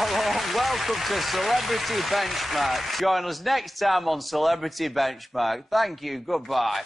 Hello. welcome to Celebrity Benchmark. Join us next time on Celebrity Benchmark. Thank you. Goodbye.